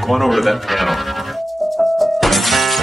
Go on over to that piano.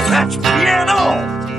That's piano!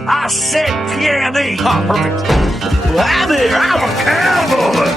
I said piano! Ah, perfect. Well, hi there, I'm a cowboy!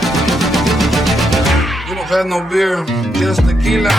You don't have no beer, just tequila.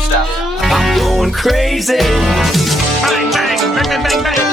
Stop. I'm going crazy! Bang, bang, bang, bang, bang, bang!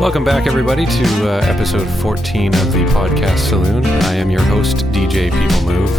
Welcome back, everybody, to uh, episode 14 of the podcast Saloon. I am your host, DJ People Move.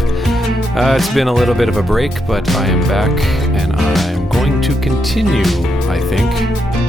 Uh, it's been a little bit of a break, but I am back and I'm going to continue, I think.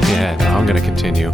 Yeah, no, I'm going to continue.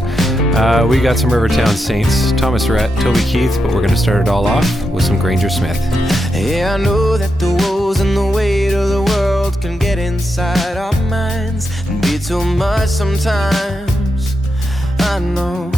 Uh, we got some Rivertown Saints, Thomas Rhett, Toby Keith, but we're going to start it all off with some Granger Smith. Yeah, I know that the woes and the weight of the world can get inside our minds and be too much sometimes. Know.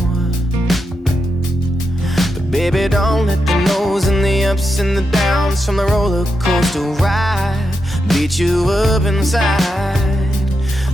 But baby, don't let the no's and the ups and the downs from the roller coaster ride beat you up inside.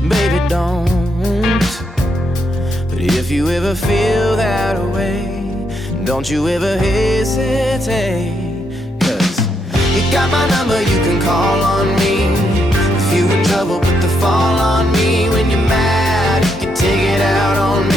Baby, don't. But if you ever feel that way, don't you ever hesitate. Cause you got my number, you can call on me. If you in trouble, put the fall on me. When you're mad, you can take it out on me.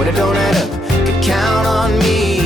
When it don't add up, you count on me.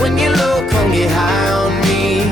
When you're low, come get high on me.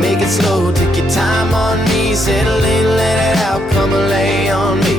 Make it slow, take your time on me. Settle in, let it out, come and lay on me.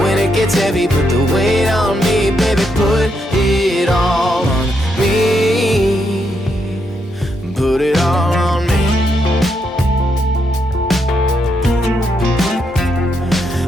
When it gets heavy, put the weight on me, baby. Put it all on me. Put it all on me.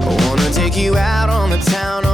I wanna take you out on the town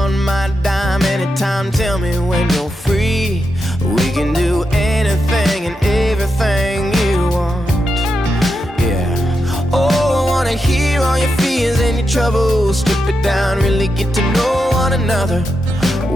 down, really get to know one another.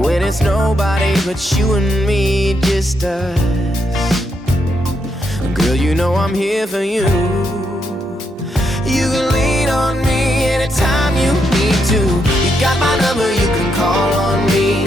When it's nobody but you and me, just us. Girl, you know I'm here for you. You can lean on me anytime you need to. You got my number, you can call on me.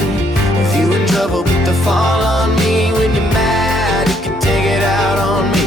If you in trouble, put the fall on me. When you're mad, you can take it out on me.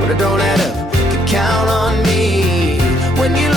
But it don't add up, you can count on me. When you're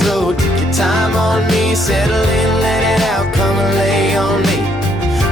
slow, take your time on me. Settle in, let it out, come and lay on me.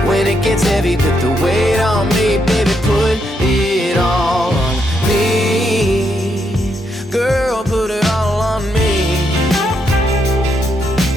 When it gets heavy, put the weight on me, baby. Put it all on me. Girl, put it all on me.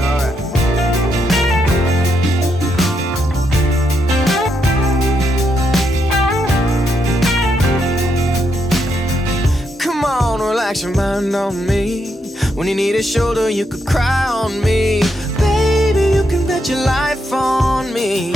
Alright. Come on, relax your mind on me. When you need a shoulder, you could cry on me. Baby, you can bet your life on me.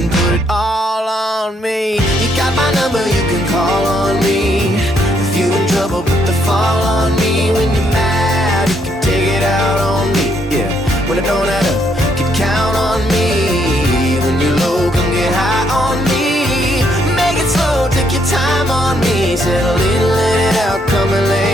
And put it all on me. You got my number, you can call on me. If you in trouble, put the fall on me. When you're mad, you can take it out on me. Yeah, when it don't add up, you can count on me. When you're low, come get high on me. Make it slow, take your time on me. Settle in, let it out, come and lay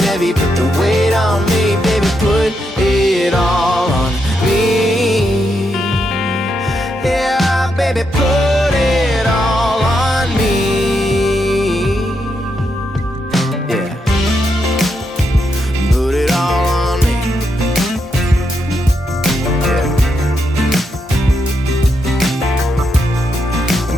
when heavy, put the weight on me, baby. Put it all on me. Yeah, baby, put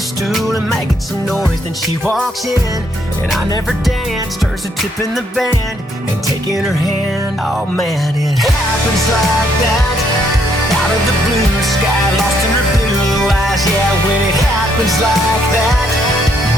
stool, and making some noise. Then she walks in, and I never dance. Turns to tip in the band and taking her hand. Oh man, it happens like that. Out of the blue sky, lost in her blue eyes. Yeah, when it happens like that,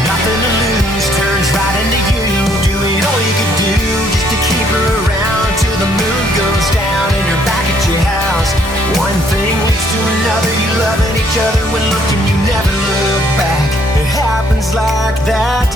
nothing to lose turns right into you. Doing all you could do just to keep her around till the moon goes down and you're back at your house. One thing leads to another, you loving each other when looking, you never look back. It happens like that.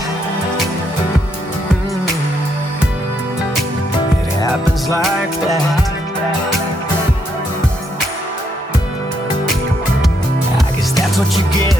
Mm. It happens like that. I guess that's what you get.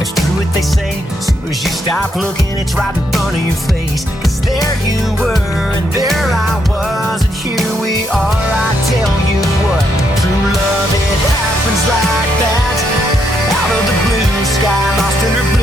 It's true what they say. As soon as you stop looking, it's right in front of your face. Cause there you were, and there I was, and here we are. I tell you what, true love, it happens like that. Out of the blue sky, lost in her blue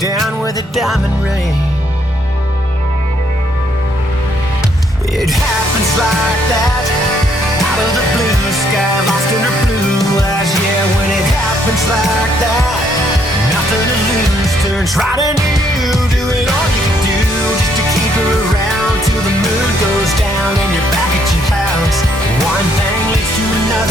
down with a diamond ring?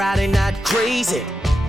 Friday night crazy.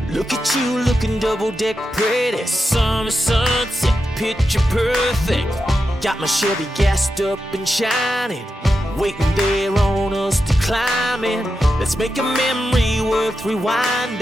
Look at you looking double deck pretty. Summer sunset, picture perfect. Got my Chevy gassed up and shining. Waiting there on us to climb in. Let's make a memory worth rewinding.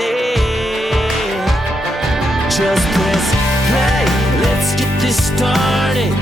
Just press play, let's get this started.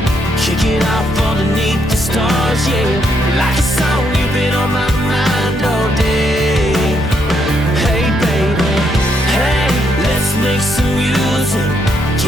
Kick it off underneath the stars, yeah. Like a song you've been on my mind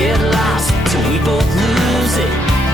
Get lost till we both lose it.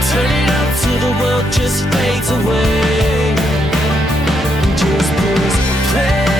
Turn it up till the world just fades away. Just press play.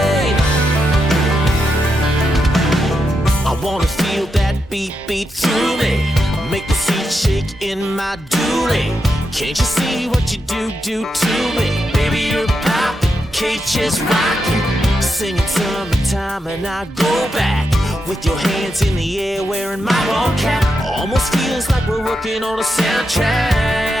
I wanna feel that beat beat through me. Make the seat shake in my dually. Can't you see what you do do to me? Baby, you're pop, cages rocking. Singing summertime and time, and I go back. With your hands in the air wearing my ball cap. Almost feels like we're working on a soundtrack.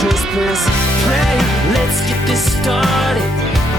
Just press play, let's get this started.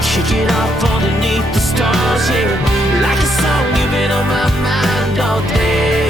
Kick it off underneath the stars, yeah. Like a song you've been on my mind all day.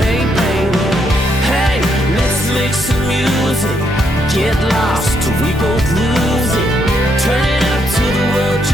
Hey, baby, hey, let's make some music. Get lost till we both lose it.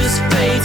Just play.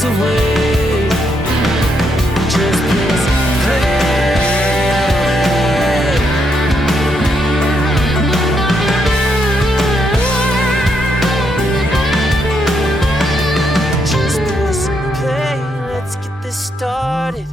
Just play, let's get this started.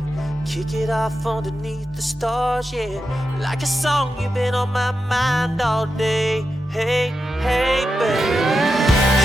Kick it off underneath the stars, yeah. Like a song you've been on my mind all day. Hey, hey, baby.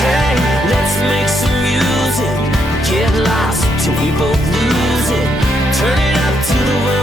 Hey, let's make some music. Get lost till we both lose it. Turn it up till the world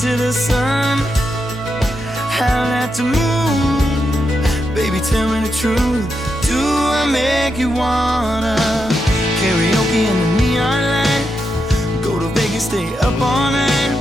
to the sun, howl at the moon. Baby, tell me the truth. Do I make you wanna karaoke in the neon light? Go to Vegas, stay up all night.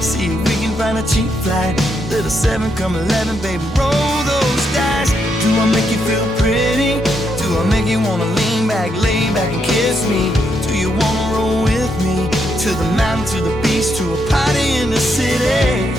See if we can find a cheap flight. Little seven, come eleven, baby, roll those dice. Do I make you feel pretty? Do I make you wanna lean back, lay back and kiss me? Do you wanna roll with me? to the mountain, to the beach, to a party in the city.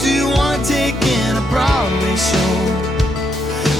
Do you wanna take in a Broadway show?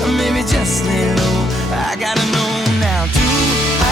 Or maybe just a little. I gotta know now. Do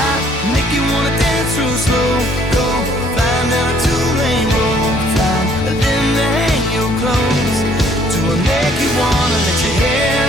I make you wanna dance real slow? Go flying down a two-lane road, flying, then hang your clothes. Do I make you wanna let your hair?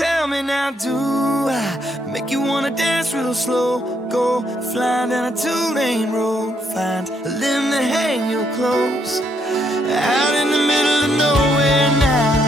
Tell me now, do I make you wanna dance real slow? Go flying down a two-lane road, find a limb to hang your clothes. Out in the middle of nowhere now,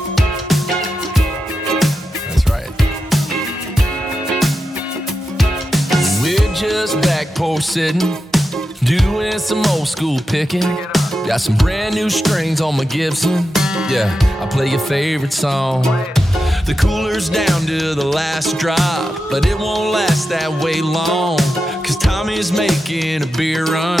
Got some brand new strings on my Gibson. Yeah, I play your favorite song. The cooler's down to the last drop, but it won't last that way long. Cause Tommy's making a beer run.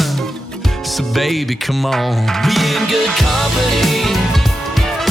So baby, come on. We in good company.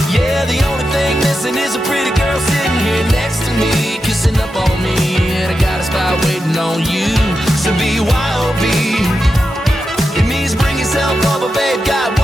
Yeah, the only thing missing is a pretty girl sitting here next to me, kissing up on me, and I got a spot waiting on you. So BYOB, it means bring yourself over, babe. Got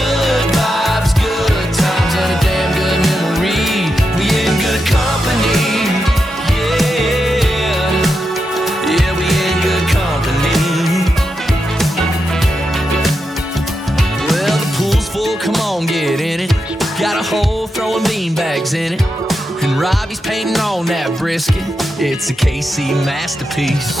It's a KC masterpiece.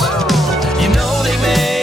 You know they make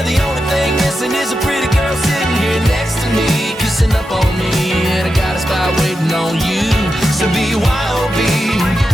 Yeah, the only thing missing is a pretty girl sitting here next to me, kissing up on me, and I got a spot waiting on you. So BYOB,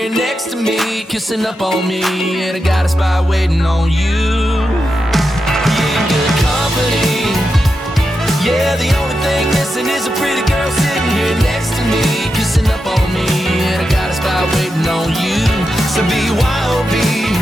here next to me, kissing up on me, and I got a spot waiting on you. In good company. Yeah, the only thing missing is a pretty girl sitting here next to me, kissing up on me, and I got a spot waiting on you. So BYOB, it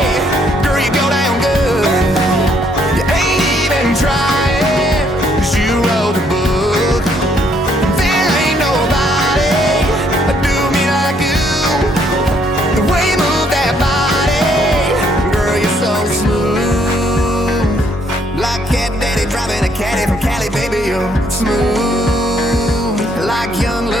Like young love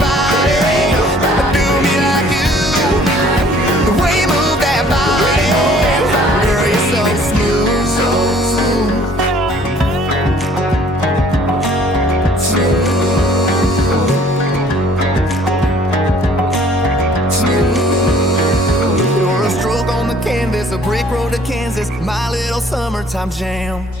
summertime jam.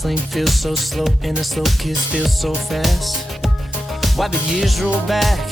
Fast feels so slow and the slow kiss feels so fast? Why the years roll back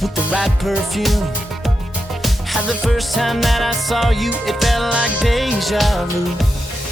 with the right perfume? How the first time that I saw you, it felt like deja vu.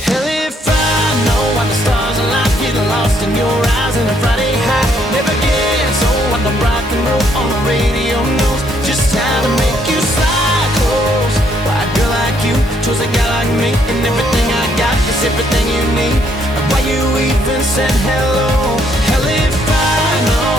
Hell, if I know why the stars align, get lost in your eyes in a Friday high. Never get so what the rock and roll on the radio knows just how to make you slide close. Why a girl like you chose a guy like me, and everything I got is everything you need. Why you even said hello? Hell, if I know.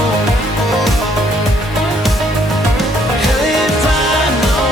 Hell, if I know.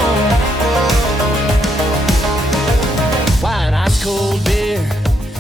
Why an ice cold beer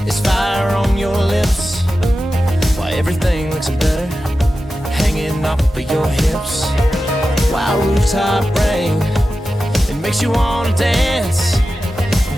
is fire on your lips? Why everything looks better hanging off of your hips? Why rooftop rain? It makes you wanna dance.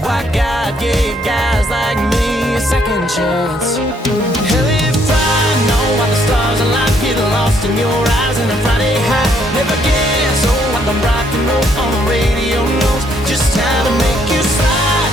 Why God gave guys like me second chance? Hell, if I know why the stars align, get lost in your eyes in a Friday high. Never guess, oh, what the rock and roll on the radio knows just how to make you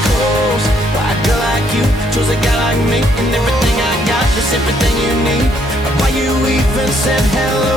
close. Why a girl like you chose a guy like me, and everything I got is everything you need. Why you even said hello?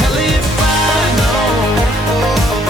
Hell, if I know.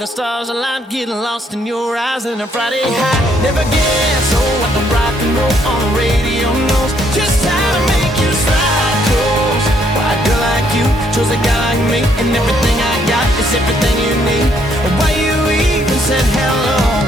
The stars align, getting lost in your eyes in a Friday high. Never guess, oh, what the rock and roll on the radio knows just how to make you slide close. Why a girl like you chose a guy like me, and everything I got is everything you need. Why you even said hello?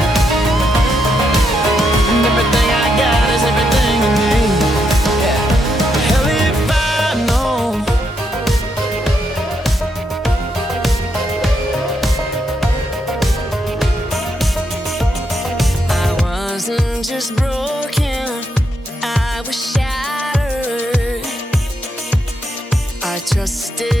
trusted.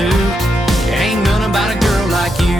too. Ain't none about a girl like you.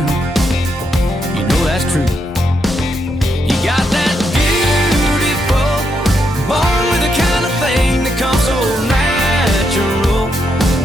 You know that's true. You got that beautiful, born with the kind of thing that comes so natural.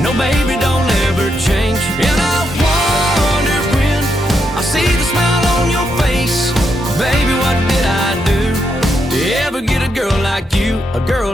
No, baby, don't ever change. And I wonder when I see the smile on your face, baby, what did I do to ever get a girl like you? A girl.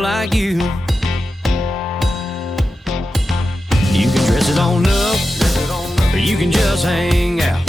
just hang out.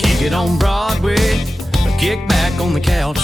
Kick it on Broadway, or kick back on the couch.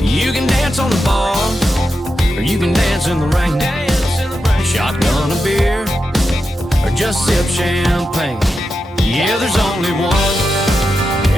You can dance on the bar, or you can dance in the rain. Shotgun a beer, or just sip champagne. Yeah, there's only one,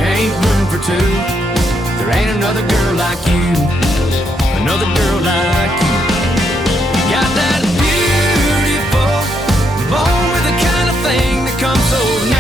ain't room for two. There ain't another girl like you, another girl like you. You got that beautiful, born with the kind of thing that comes so natural.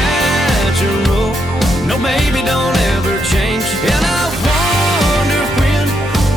No, baby, don't ever change. And I wonder when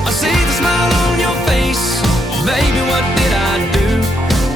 I see the smile on your face, baby, what did I do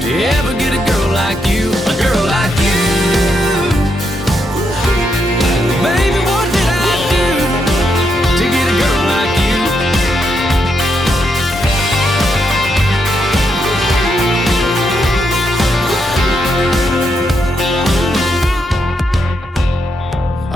to ever get?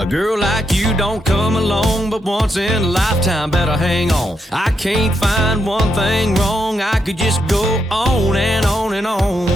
girl like you don't come along, but once in a lifetime, better hang on. I can't find one thing wrong, I could just go on and on and on.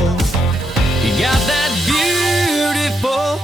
You got that beautiful,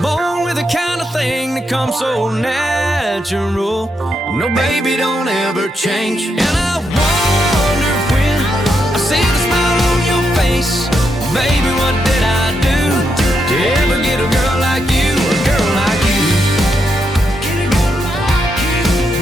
born with the kind of thing that comes so natural. No, baby, don't ever change. And I wonder when I see the smile on your face, baby, what did I do to ever get a girl like you?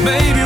Maybe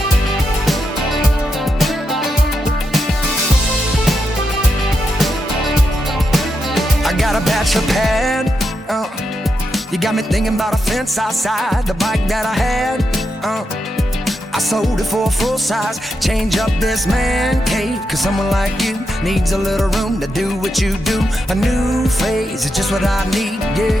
someone like you needs a little room to do what you do. A new phase is just what I need, yeah.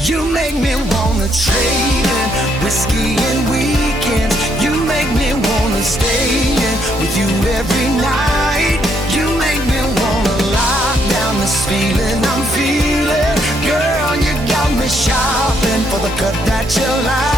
You make me wanna trade in whiskey and weekends. You make me wanna stay in with you every night. You make me wanna lock down this feeling I'm feeling. Girl, you got me shopping for the cut that you like.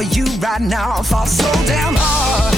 For you right now. I fall so damn hard.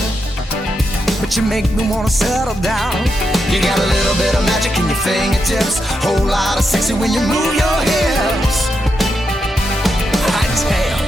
But you make me wanna settle down. You got a little bit of magic in your fingertips. Whole lot of sexy when you move your hips. I tell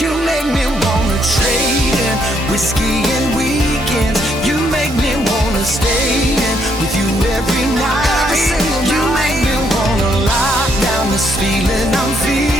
you make me wanna trade in whiskey and weekends. You make me wanna stay in with you every night. Every you make me wanna lock down this feeling I'm feeling.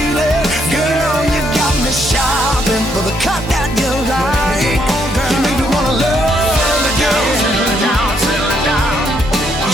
For the cut that you like. You make me wanna love again.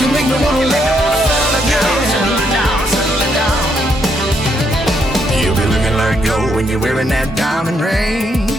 You make me wanna love again. You be looking like gold when you're wearing that diamond ring.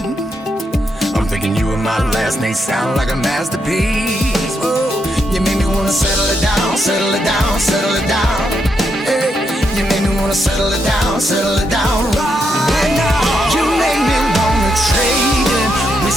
I'm thinking you and my last name sound like a masterpiece. Whoa. You make me wanna settle it down, settle it down, settle it down. Hey, you make me wanna settle it down, settle it down right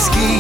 whiskey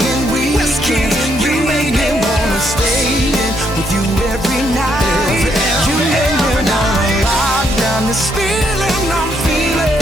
and. You make me wanna stay in with you every night. You make me wanna lock down this feeling I'm feeling.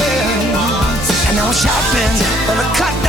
And I'm shopping for the cut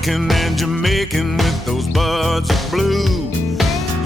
Mexican and Jamaican with those buds of blue.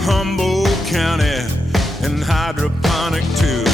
Humboldt County and hydroponic too.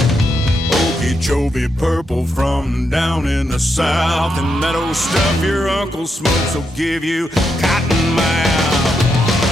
Okeechobee purple from down in the south. And that old stuff your uncle smokes will give you cotton mouth.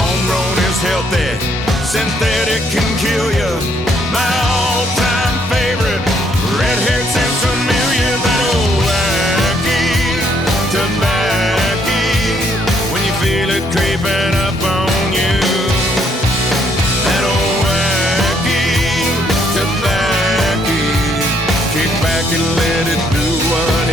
Homegrown is healthy, synthetic can kill you. My all-time favorite, red-haired Sinsemilla, that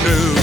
Kick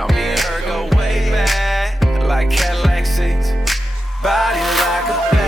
Now me and her go way back, like Cadillac seats, body like a.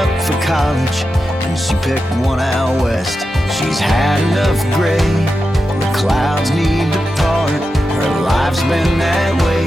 up for college, and she picked one out west. She's had enough gray, the clouds need to part. Her life's been that way,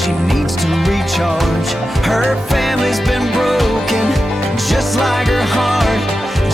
she needs to recharge. Her family's been broken, just like her heart.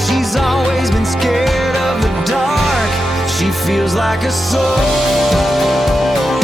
She's always been scared of the dark, she feels like a soul.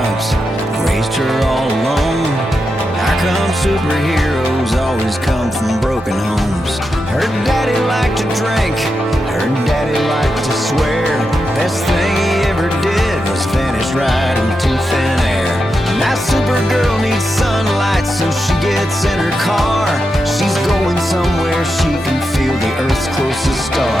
Supergirl needs sunlight, so she gets in her car. She's going somewhere she can feel the Earth's closest star.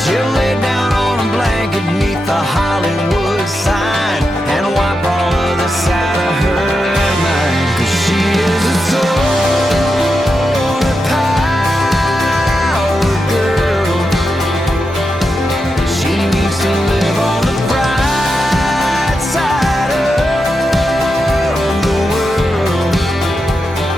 She'll lay down on a blanket neath the Hollywood sign and wipe all of this out of her mind. Cause she is a soul.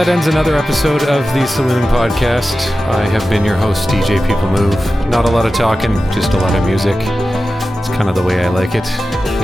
That ends another episode of the Saloon Podcast. I have been your host, DJ People Move. Not a lot of talking, just a lot of music. It's kind of the way I like it.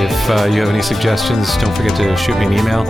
If uh, you have any suggestions, don't forget to shoot me an email.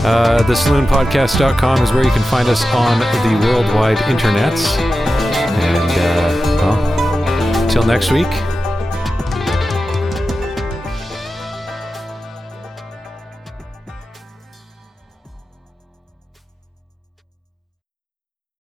Uh, thesaloonpodcast.com is where you can find us on the worldwide internets. And, uh, well, till next week,